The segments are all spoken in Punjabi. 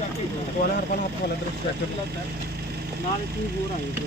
ਵਾਲਾ ਹਰ ਵਾਲਾ ਹੱਥ ਵਾਲਾ ਦਰਸ ਚੈੱਕ ਕਰ ਨਾਲ ਕੀ ਹੋਰ ਆਏ ਜੀ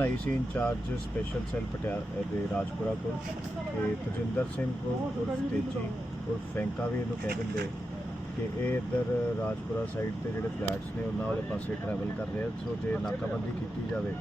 ਆਈ ਸੀ ਇੰਚਾਰਜ ਸਪੈਸ਼ਲ ਸੈੱਲ ਪਟਿਆਲਾ ਦੇ ਰਾਜਪੁਰਾ ਕੋਲ। ਤੇ ਤਜਿੰਦਰ ਸਿੰਘ ਕੋਲ ਉਰਫ ਤੇਜੀ ਉਰਫ ਫੈਂਕਾ ਵੀ ਇਹਨੂੰ ਕਹਿ ਦਿੰਦੇ। ਕਿ ਇਹ ਇੱਧਰ ਰਾਜਪੁਰਾ ਸਾਈਡ ਤੇ ਜਿਹੜੇ ਫਲੈਟਸ ਨੇ, ਉਹਨਾਂ ਵਾਲੇ ਪਾਸੇ ਟਰੈਵਲ ਕਰ ਰਿਹਾ ਸੋ ਜੇ ਨਾਕਾਬੰਦੀ ਕੀਤੀ ਜਾਵੇ,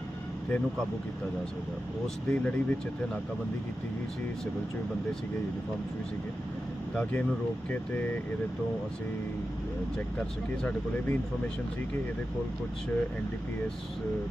ਤੇ ਇਹਨੂੰ ਕਾਬੂ ਕੀਤਾ ਜਾ ਸਕਦਾ। ਉਸ ਦੀ ਲੜੀ ਵਿੱਚ ਇੱਥੇ ਨਾਕਾਬੰਦੀ ਕੀਤੀ ਗਈ ਸੀ। ਸਿਵਲ 'ਚ ਵੀ ਬੰਦੇ ਸੀਗੇ ਯੂਨੀਫਾਰਮ 'ਚ ਵੀ ਸੀਗੇ। ਤਾਂ ਕਿ ਇਹਨੂੰ ਰੋਕ ਕੇ ਤੇ ਇਹਦੇ ਤੋਂ ਅਸੀਂ ਚੈੱਕ ਕਰ ਸਕੀਏ। ਸਾਡੇ ਕੋਲ ਇਹ ਵੀ ਇਨਫੋਰਮੇਸ਼ਨ ਸੀ ਕਿ ਇਹਦੇ ਕੋਲ ਕੁਝ ਐਨਡੀਪੀਐਸ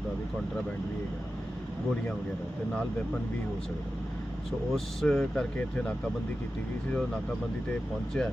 ਦਾ ਵੀ ਕੰਟਰਾਬੈਂਡ ਵੀ ਹੈਗਾ। ਗੋਲੀਆਂ ਵਗੈਰਾ ਤੇ ਨਾਲ ਵੈਪਨ ਵੀ ਹੋ ਸਕਦਾ। ਸੋ ਉਸ ਕਰਕੇ ਇੱਥੇ ਨਾਕਾਬੰਦੀ ਕੀਤੀ ਗਈ ਸੀ। ਜੋ ਨਾਕਾਬੰਦੀ ਤੇ ਪਹੁੰਚਿਆ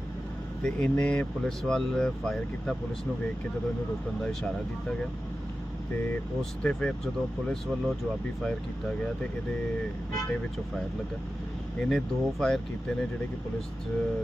ਤੇ ਇਹਨੇ ਪੁਲਿਸ ਵੱਲ ਫਾਇਰ ਕੀਤਾ, ਪੁਲਿਸ ਨੂੰ ਵੇਖ ਕੇ ਜਦੋਂ ਇਹਨੂੰ ਰੋਕਣ ਦਾ ਇਸ਼ਾਰਾ ਕੀਤਾ ਗਿਆ ਤੇ ਉਸ ਤੇ ਫਿਰ ਜਦੋਂ ਪੁਲਿਸ ਵੱਲੋਂ ਜਵਾਬੀ ਫਾਇਰ ਕੀਤਾ ਗਿਆ ਤੇ ਇਹਦੇ ਗਿੱਟੇ ਵਿੱਚੋਂ ਫਾਇਰ ਲੱਗਾ। ਇਹਨੇ ਦੋ ਫਾਇਰ ਕੀਤੇ ਨੇ ਜਿਹੜੇ ਕਿ ਪੁਲਿਸ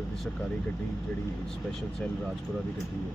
ਦੀ ਸਰਕਾਰੀ ਗੱਡੀ ਜਿਹੜੀ ਸਪੈਸ਼ਲ ਸੈੱਲ ਰਾਜਪੁਰਾ ਦੀ ਗੱਡੀ ਹੈ,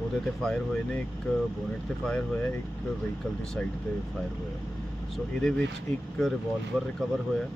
ਉਹਦੇ ਤੇ ਫਾਇਰ ਹੋਏ ਨੇ, ਇੱਕ ਬੋਨਟ ਤੇ ਫਾਇਰ ਹੋਇਆ, ਇੱਕ ਵਹੀਕਲ ਦੀ ਸਾਈਡ ਤੇ ਫਾਇਰ ਹੋਇਆ। ਸੋ ਇਹਦੇ ਵਿੱਚ ਇੱਕ ਰਿਵਾਲਵਰ ਰਿਕਵਰ ਹੋਇਆ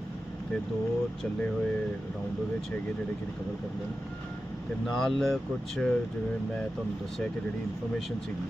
ਤੇ ਦੋ ਚੱਲੇ ਹੋਏ ਰਾਉਂਡ ਉਹਦੇ 'ਚ ਹੈਗੇ ਜਿਹੜੇ ਕਿ ਰਿਕਵਰ ਕਰਨੇ ਨੇ। ਤੇ ਨਾਲ ਕੁਝ ਜਿਵੇਂ ਮੈਂ ਤੁਹਾਨੂੰ ਦੱਸਿਆ ਕਿ ਜਿਹੜੀ ਇਨਫੋਰਮੇਸ਼ਨ ਸੀਗੀ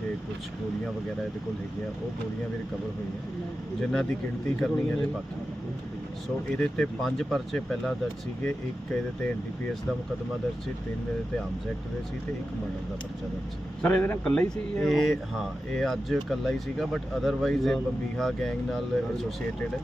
ਕਿ ਕੁਝ ਗੋਲੀਆਂ ਵਗੈਰਾ ਇਹਦੇ ਕੋਲ ਹੈਗੀਆਂ, ਉਹ ਗੋਲੀਆਂ ਵੀ ਰਿਕਵਰ ਹੋਈਆਂ, ਜਿਨ੍ਹਾਂ ਦੀ ਗਿਣਤੀ ਕਰਨੀ ਹੈ ਤੇ ਬਾਕੀ। ਸੋ ਇਹਦੇ ਤੇ ਪੰਜ ਪਰਚੇ ਪਹਿਲਾਂ ਦਰਜ ਸੀਗੇ। ਇੱਕ ਇਹਦੇ ਤੇ ਐਨਡੀਪੀਐਸ ਦਾ ਮੁਕੱਦਮਾ ਦਰਜ ਸੀ ਤਿੰਨ ਇਹਦੇ ਤੇ ਆਰਮਸ ਐਕਟ ਦੇ ਸੀ ਤੇ ਇੱਕ ਮਰਡਰ ਦਾ ਪਰਚਾ ਦਰਜ ਸੀ। ਸਰ ਇਹਦੇ ਨਾਲ ਇਕੱਲਾ ਹੀ ਸੀ ਇਹ ਹਾਂ ਇਹ ਅੱਜ ਇਕੱਲਾ ਹੀ ਸੀਗਾ ਬਟ ਅਦਰਵਾਈਜ਼ ਇਹ ਬੰਬੀਹਾ ਗੈਂਗ ਨਾਲ ਐਸੋਸੀਏਟਡ ਹੈ।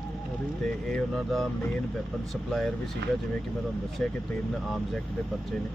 ਤੇ ਇਹ ਉਹਨਾਂ ਦਾ ਮੇਨ ਵੈਪਨ ਸਪਲਾਇਰ ਵੀ ਸੀਗਾ ਜਿਵੇਂ ਕਿ ਮੈਂ ਤੁਹਾਨੂੰ ਦੱਸਿਆ ਕਿ ਤਿੰਨ ਆਰਮਸ ਐਕਟ ਦੇ ਪਰਚੇ ਨੇ।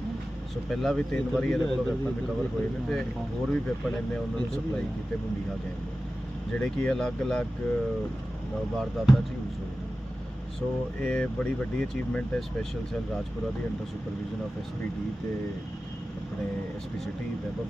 ਸੋ ਪਹਿਲਾਂ ਵੀ ਤਿੰਨ ਵਾਰੀ ਇਹਦੇ ਕੋਲੋਂ ਵੈਪਨ ਰਿਕਵਰ ਹੋਏ ਨੇ ਤੇ ਹੋਰ ਵੀ ਵੈਪਨ ਇਹਨੇ ਉਹਨਾਂ ਨੂੰ ਸਪਲਾਈ ਕੀਤੇ ਬੰਬੀਹਾ ਗੈਂਗ ਨੂੰ ਜਿਹੜੇ ਕਿ ਅਲੱਗ-ਅਲੱਗ ਵਾਰਦਾਤਾਂ 'ਚ ਯੂਜ਼ ਹੋਏ ਨੇ। ਸੋ ਇਹ ਬੜੀ ਵੱਡੀ ਅਚੀਵਮੈਂਟ ਹੈ ਸਪੈਸ਼ਲ ਸੈੱਲ ਰਾਜਪੁਰਾ ਦੀ ਅੰਡਰ ਸੁਪਰਵਿਜ਼ਨ ਆਫ ਐਸਪੀਡੀ ਤੇ ਆਪਣੇ ਐਸਪੀ ਸਿਟੀ ਵੈਬਬ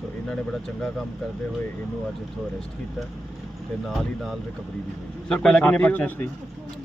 ਸੋ ਇਹਨਾਂ ਨੇ ਬੜਾ ਚੰਗਾ ਕੰਮ ਕਰਦੇ ਹੋਏ ਇਹਨੂੰ ਅੱਜ ਇੱਥੋਂ ਅਰੈਸਟ ਕੀਤਾ ਤੇ ਨਾਲ ਹੀ ਨਾਲ ਰਿਕਵਰੀ ਵੀ ਹੋਈ। ਸਰ ਪਹਿਲਾਂ ਕਿੰਨੇ ਪਰਚੇ ਸੀ?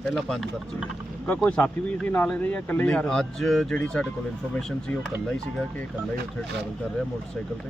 ਪਹਿਲਾਂ ਪੰਜ ਪਰਚੇ। ਕੋਈ ਕੋਈ ਸਾਥੀ ਵੀ ਸੀ ਨਾਲ ਇਹਦੇ ਜਾਂ ਇਕੱਲੇ ਨਹੀਂ, ਯਾਰ? ਅੱਜ ਜਿਹੜੀ ਸਾਡੇ ਕੋਲ ਇਨਫੋਰਮੇਸ਼ਨ ਸੀ ਉਹ ਕੱਲਾ ਹੀ ਸੀਗਾ ਕਿ ਇਕੱਲਾ ਹੀ ਉੱਥੇ ਟਰੈਵਲ ਕਰ ਰਿਹਾ ਮੋਟਰਸਾਈਕਲ ਤੇ।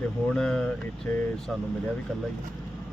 ਤੇ ਹੁਣ ਇੱਥੇ ਸਾਨੂੰ ਮਿਲਿਆ ਵੀ ਇਕੱਲਾ ਹੀ।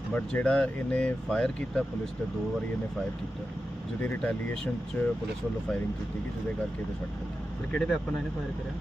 ਬਟ ਜਿਹੜਾ ਇਹਨੇ ਫਾਇਰ ਕੀਤਾ ਪੁਲਿਸ ਤੇ ਦੋ ਵਾਰੀ ਇਹਨੇ ਫਾਇਰ ਕੀਤਾ। ਜਿਹਦੀ ਰਿਟੈਲੀਏਸ਼ਨ ਚ ਪੁਲਿਸ ਵੱਲੋਂ ਫਾਇਰਿੰਗ ਕੀਤੀ ਗਈ ਜਿਹਦੇ ਕਰਕੇ ਇਹਦੇ ਸੱਟ ਲੱਗੀ। ਸਰ ਕਿਹੜੇ ਵੈਪਨ ਇਹਨੇ ਫਾਇਰ ਕਰਿਆ?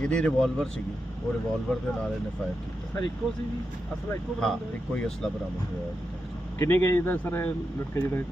ਇਹਦੀ ਰਿਵਾਲਵਰ ਸੀਗੀ। ਉਹ ਰਿਵਾਲਵਰ ਦੇ ਨਾਲ ਇਹਨੇ ਫਾਇਰ ਕੀਤਾ। ਸਰ ਇੱਕੋ ਸੀ ਜੀ ਅਸਲਾ ਇੱਕੋ ਹਾਂ ਇੱਕੋ ਹੀ ਅਸਲਾ ਬਰਾਮਦ ਹੋਇਆ ਅਜੇ ਤੱਕ। ਕਿੰਨੇ ਗਏ ਦਾ ਸਰ ਇਹ ਲੜਕੇ ਜਿਹੜਾ?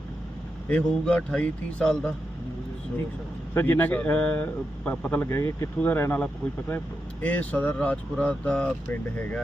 ਇਹ ਹੋਊਗਾ 28 30 ਸਾਲ ਦਾ। ਸੋ ਸਰ ਜਿੰਨਾ ਕਿ। ਅਹ, ਪ- ਪਤਾ ਲੱਗਿਆ ਕਿ ਕਿੱਥੋਂ ਦਾ ਰਹਿਣ ਵਾਲਾ ਕੋਈ ਪਤਾ ਹੈ? ਇਹ ਸਦਰ ਰਾਜਪੁਰਾ ਦਾ ਪਿੰਡ ਹੈਗਾ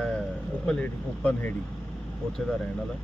ਓਪਨ ਹੇੜੀ। ਓਪਨ ਹੇੜੀ ਉੱਥੇ ਦਾ ਰਹਿਣ ਵਾਲਾ।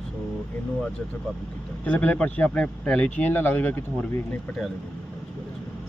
ਸੋ ਇਹਨੂੰ ਅੱਜ ਇੱਥੇ ਕਾਬੂ ਕੀਤਾ ਚਲੇ ਪਹਿਲੇ ਪਰਚੇ ਆਪਣੇ ਟੈਲੇ ਚ ਹੀ ਲੱਗੇਗਾ ਕਿਤੇ ਹੋਰ ਵੀ ਨਹੀਂ ਪਟਿਆਲੇ ਦੇ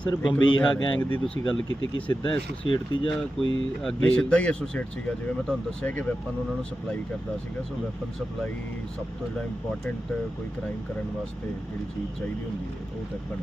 ਸਰ ਇੱਕ ਬੰਬੀਹਾ ਲੁਧਿਆਣੇ ਗੈਂਗ। ਦੀ ਤੁਸੀਂ ਗੱਲ ਕੀਤੀ ਕਿ ਸਿੱਧਾ ਐਸੋਸੀਏਟ ਸੀ ਜਾਂ ਕੋਈ ਅੱਗੇ ਨਹੀਂ ਸਿੱਧਾ ਹੀ ਐਸੋਸੀਏਟ ਸੀਗਾ। ਜਿਵੇਂ ਮੈਂ ਤੁਹਾਨੂੰ ਦੱਸਿਆ ਕਿ ਵੈਪਨ ਉਹਨਾਂ ਨੂੰ ਸਪਲਾਈ ਕਰਦਾ ਸੀਗਾ ਸੋ ਵੈਪਨ ਸਪਲਾਈ ਸਭ ਤੋਂ ਜ਼ਿਆਦਾ ਇੰਪੋਰਟੈਂਟ ਕੋਈ ਕ੍ਰਾਈਮ ਕਰਨ ਵਾਸਤੇ ਜਿਹੜੀ ਚੀਜ਼ ਚਾਹੀਦੀ ਹੁੰਦੀ ਹੈ ਉਹ ਵੈਪਨ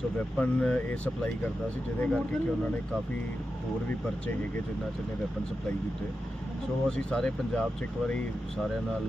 ਸੋ ਵੈਪਨ ਇਹ ਸਪਲਾਈ ਕਰਦਾ ਸੀ ਜਿਹਦੇ ਕਰਕੇ ਕਿ ਉਹਨਾਂ ਨੇ ਕਾਫੀ ਹੋਰ ਵੀ ਪਰਚੇ ਹੈਗੇ ਜਿਨ੍ਹਾਂ 'ਚ ਵੈਪਨ ਸਪਲਾਈ ਕੀਤੇ। ਸੋ ਅਸੀਂ ਸਾਰੇ ਪੰਜਾਬ 'ਚ ਇੱਕ ਵਾਰੀ ਸਾਰਿਆਂ ਨਾਲ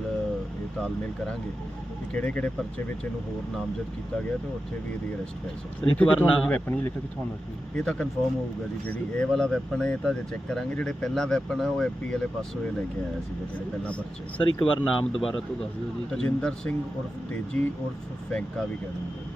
ਇਹ ਤਾਲਮੇਲ ਕਰਾਂਗੇ ਕਿ ਕਿਹੜੇ ਕਿਹੜੇ ਪਰਚੇ ਵਿੱਚ ਇਹਨੂੰ ਹੋਰ ਨਾਮਜ਼ਦ ਕੀਤਾ ਗਿਆ ਤੇ ਉੱਥੇ ਵੀ ਇਹਦੀ ਅਰੈਸਟ ਪੈ ਸਕਦੀ ਇੱਕ ਵਾਰ ਨਾ ਵੈਪਨ ਹੀ ਲਿਖਿਆ ਕਿੱਥੋਂ ਆਉਂਦਾ ਸੀ? ਇਹ ਤਾਂ ਕਨਫਰਮ ਹੋਊਗਾ ਜੀ ਜਿਹੜੀ ਇਹ ਵਾਲਾ ਵੈਪਨ ਹੈ ਇਹ ਤਾਂ ਜੇ ਚੈੱਕ ਕਰਾਂਗੇ ਜਿਹੜੇ ਪਹਿਲਾ ਵੈਪਨ ਹੈ ਉਹ ਐਮਪੀ ਵਾਲੇ ਪਾਸੋਂ ਇਹ ਲੈ ਕੇ ਆਇਆ ਸੀ ਜਿਹੜੇ ਪਹਿਲਾਂ ਪਰਚੇ ਸਰ ਇੱਕ ਵਾਰ ਨਾਮ ਦੁਬਾਰਾ ਤੋਂ ਦੱਸ ਦਿਓ ਜੀ। ਤਜਿੰਦਰ ਸਿੰਘ ਉਰਫ ਤੇਜੀ ਉਰਫ ਫੈਂਕਾ ਵੀ ਕਹਿੰਦੇ.